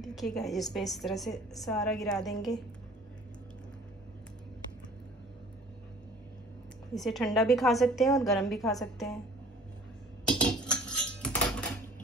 देखिएगा इस पर इस तरह से सारा गिरा देंगे। इसे ठंडा भी खा सकते हैं और गर्म भी खा सकते हैं।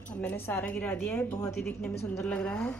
अब मैंने सारा गिरा दिया है, बहुत ही दिखने में सुंदर लग रहा है।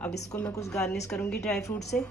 अब इसको मैं कुछ गार्निश करूँगी ड्राई फ्रूट से।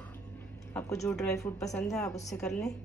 आपको जो ड्राई फ्रूट पसंद है, आप उससे कर लें।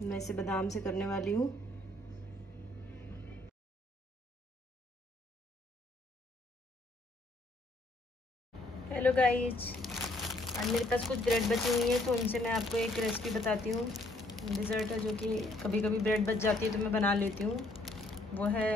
मैं इसे बादाम से करने वाली हूँ। हेलो गाइज़ आज मेरे पास कुछ ब्रेड बची हुई है तो उनसे मैं आपको एक रेसिपी बताती हूँ। डिज़र्ट है जो कि कभी कभी ब्रेड बच जाती है तो मैं बना लेती हूँ। वो है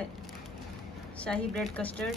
शाही ब्रेड कस्टर्ड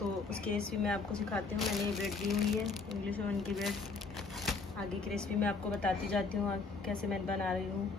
तो उसकी रेसिपी मैं आपको सिखाती हूँ। मैंने ये ब्रेड ली हुई है इंग्लिश ओवन की ब्रेड आगे की रेसिपी मैं आपको बताती जाती हूँ कैसे मैं बना रही हूँ।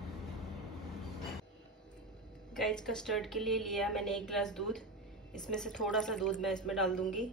गाइस कस्टर्ड के लिए लिया मैंने एक गिलास दूध। इसमें से थोड़ा सा दूध मैं इसमें डाल दूँगी।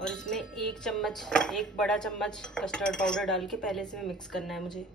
और इसमें एक चम्मच, एक बड़ा चम्मच कस्टर्ड पाउडर डाल के पहले से मिक्स करना है मुझे।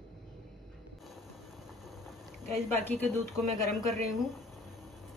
गैस बाकी के दूध को मैं गर्म कर रही हूँ।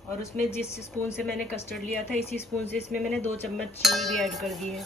और उसमें जिस स्पून से मैंने कस्टर्ड लिया था, इसी स्पून से इसमें मैंने दो चम्मच चीनी भी ऐड कर दी है।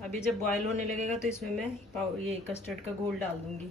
अभी जब बॉयल होने लगेगा तो इसमें मैं ये कस्टर्ड का घोल डाल दूँगी।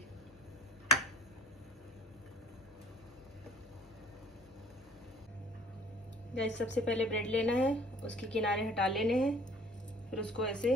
गैस सबसे पहले ब्रेड लेना है, उसके किनारे हटा लेने हैं, फिर उसको ऐसे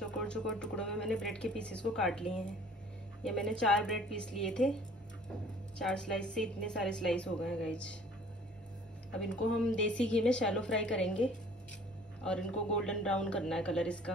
चौकोर चौकोर टुकड़ों में मैंने ब्रेड के पीसेस को काट लिए हैं। ये मैंने चार ब्रेड पीस लिए थे। चार स्लाइस से इतने सारे स्लाइस हो गए हैं गैज अब इनको हम देसी घी में शैलो फ्राई करेंगे और इनको गोल्डन ब्राउन करना है कलर इसका।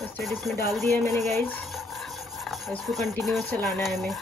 कस्टर्ड इसमें डाल दिया है मैंने गाइज़ इसको कंटिन्यूस चलाना है हमें।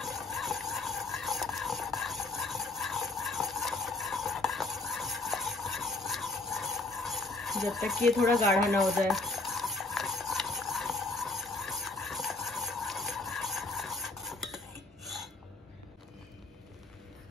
जब तक ये थोड़ा गाढ़ा ना हो जाए।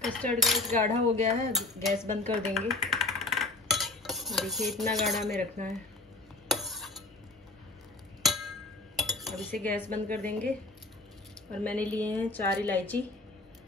कस्टर्ड गैस गाढ़ा हो गया है, गैस बंद कर देंगे। देखिए, इतना गाढ़ा में रखना है। अब इसे गैस बंद कर देंगे। और मैंने लिए हैं चार इलायची।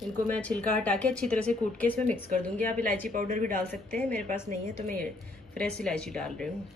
इनको मैं छिलका हटा के अच्छी तरह से कूट के इसमें मिक्स कर दूँगी। आप इलायची पाउडर भी डाल सकते हैं, मेरे पास नहीं है तो मैं फ्रेश इलायची डाल रही हूँ।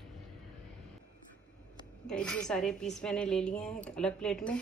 गाइस ये सारे पीस मैंने ले लिए हैं एक अलग प्लेट में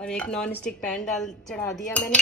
और एक नॉन स्टिक पैन डाल चढ़ा दिया मैंने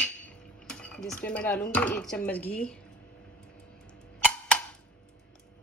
जिस पे मैं डालूँगी एक चम्मच घी।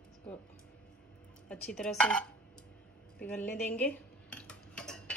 इसको अच्छी तरह से पिघलने देंगे।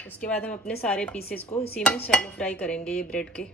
उसके बाद हम अपने सारे पीसेस को इसी में शैलो फ्राई करेंगे ये ब्रेड के।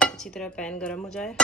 अच्छी तरह पैन गरम हो जाए।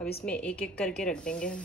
अब इसमें एक एक करके रख देंगे हम।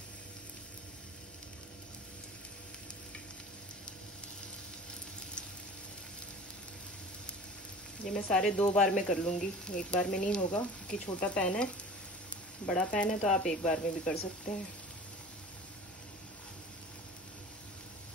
ये मैं सारे दो बार में कर लूँगी। एक बार में नहीं होगा कि छोटा पैन है। बड़ा पैन है तो आप एक बार में भी कर सकते हैं।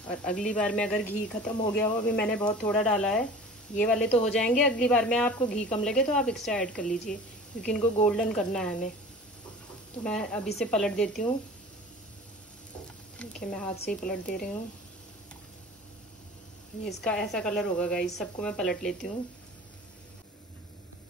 और अगली बार में अगर घी ख़त्म हो गया हो, अभी मैंने बहुत थोड़ा डाला है। ये वाले तो हो जाएँगे, अगली बार में आपको घी कम लगे तो आप एक्स्ट्रा ऐड कर लीजिए, क्योंकि इनको गोल्डन करना है हमें। तो मैं अभी इसे पलट देती हूँ। देखिए, मैं हाथ से ही पलट दे रही हूँ। ये इसका ऐसा कलर होगा गाइस सबको मैं पलट लेती हूँ।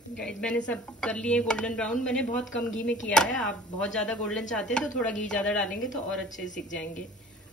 गाइस मैंने सब कर लिए गोल्डन ब्राउन मैंने बहुत कम घी में किया है. आप बहुत ज़्यादा गोल्डन चाहते हैं तो थोड़ा घी ज़्यादा डालेंगे तो और अच्छे सीख जाएँगे.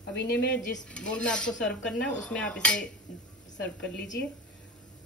अब इन्हें मैं जिस बोल में आपको सर्व करना है उसमें आप इसे सर्व कर लीजिए.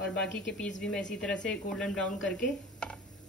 और बाकी के पीस भी मैं इसी तरह से गोल्डन ब्राउन करके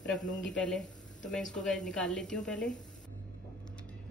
रख लूँगी पहले. तो मैं इसको गैस निकाल लेती हूँ पहले.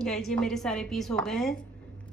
गैस ये मेरे सारे पीस हो गए हैं.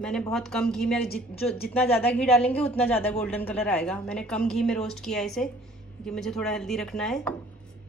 मैंने बहुत कम घी में जि, जो जितना ज़्यादा घी डालेंगे उतना ज़्यादा गोल्डन कलर आएगा. मैंने कम घी में रोस्ट किया इसे क्योंकि मुझे थोड़ा हेल्दी रखना है.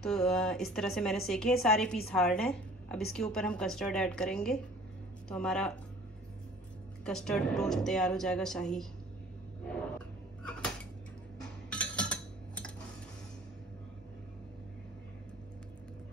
तो इस तरह से मैंने सेके सारे पीस हार्ड हैं। अब इसके ऊपर हम कस्टर्ड ऐड करेंगे। तो हमारा कस्टर्ड टोस्ट तैयार हो जाएगा शाही।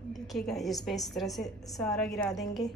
देखिएगा इस पे इस तरह से सारा गिरा देंगे।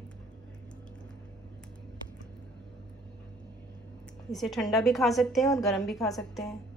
इसे ठंडा भी खा सकते हैं और गर्म भी खा सकते हैं।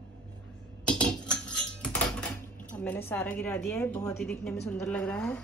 अब मैंने सारा गिरा दिया है, बहुत ही दिखने में सुंदर लग रहा है।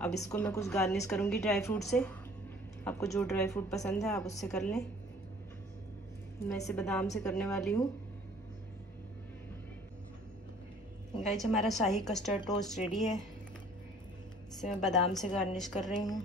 अब इसको मैं कुछ गार्निश करूँगी ड्राई फ्रूट से। आपको जो ड्राई फ्रूट पसंद है, आप उससे कर लें। मैं इसे बादाम से करने वाली हूँ। गाइज़ हमारा शाही कस्टर्ड टोस्ट रेडी है। इसे मैं बादाम से गार्निश कर रही हूँ।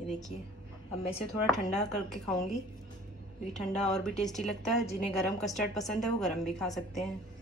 ये देखिए, अब मैं इसे थोड़ा ठंडा करके खाऊँगी। क्योंकि ठंडा और भी टेस्टी लगता है। जिन्हें गरम कस्टर्ड पसंद है, वो गरम भी खा सकते हैं।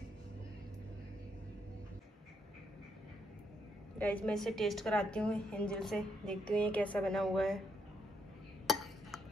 गाइज़ मैं इसे टेस्ट कराती हूँ एंजल से। देखती हूँ ये कैसा बना हुआ है।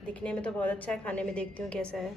दिखने में तो बहुत अच्छा है, खाने में देखती हूँ कैसा है।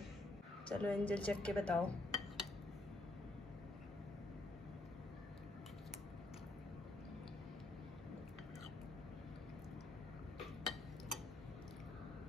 चलो एंजल चख के बताओ।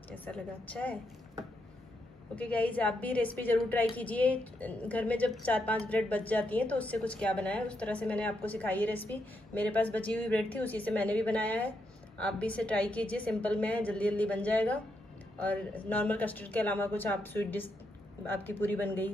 कैसा लगा? अच्छा है। ओके okay गाइज़ आप भी रेसिपी ज़रूर ट्राई कीजिए। घर में जब चार पाँच ब्रेड बच जाती हैं तो उससे कुछ क्या बनाया उस तरह से मैंने आपको सिखाई है रेसिपी मेरे पास बची हुई ब्रेड थी, उसी से मैंने भी बनाया है। आप भी इसे ट्राई कीजिए सिंपल में जल्दी जल्दी बन जाएगा। और नॉर्मल कस्टर्ड के अलावा कुछ आप स्वीट डिश आपकी पूरी बन गई।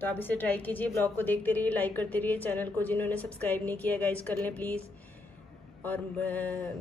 तो आप इसे ट्राई कीजिए ब्लॉग को देखते रहिए लाइक करते रहिए। चैनल को जिन्होंने सब्सक्राइब नहीं किया गाइज़ कर लें प्लीज़ और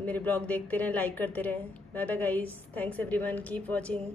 मेरे ब्लॉग देखते रहें लाइक करते रहें। Bye bye guys thanks everyone keep watching